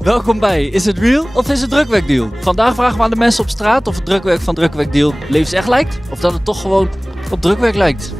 Welkom bij Is het real of is het drukwerkdeal? Vandaag vragen we aan de mensen op straat of het drukwerk van drukwerkdeal levensecht lijkt of dat het toch gewoon op drukwerk lijkt.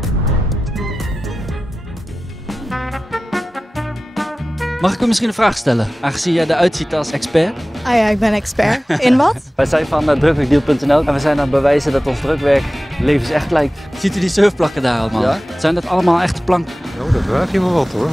Mag ik u misschien een vraag stellen, aangezien jij eruit ziet als expert? Ah ja, ik ben expert. In wat? Wij zijn van uh, drukwerkdeal.nl en we zijn aan het bewijzen dat ons drukwerk levensecht lijkt. Ziet u die surfplakken daar allemaal? Ja. Zijn dat allemaal echte planken? Oh, dat vraag je me wat hoor.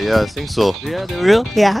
Ja, ik denk zo. Ja, de real? Ja.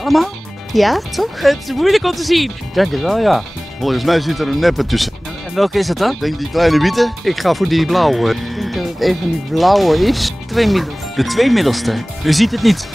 Allemaal? Ja, toch? Het is moeilijk om te zien. Ik denk het wel, ja. Volgens mij zit er een neppe tussen. En welke is het dan? Ik denk die kleine witte. Ik ga voor die blauwe. Ik denk dat het een van die blauwe is. Twee middels. De twee middelste. U ziet het niet.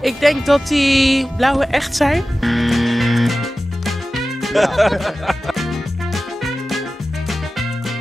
Ik denk dat die blauwe echt zijn.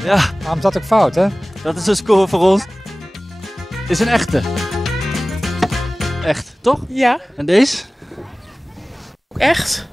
Ja, Waarom zat ik fout, hè? dat is een score voor ons. Is een echte. Echt, toch? Ja, En deze? echt.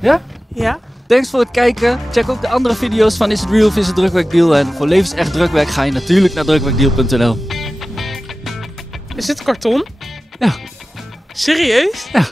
Ja? Ja. Thanks voor het kijken. Check ook de andere video's van Is het Real of Is het Drukwerkdeal. En voor levensecht drukwerk ga je natuurlijk naar drukwerkdeal.nl. Is het karton? Ja. Serieus? Ja.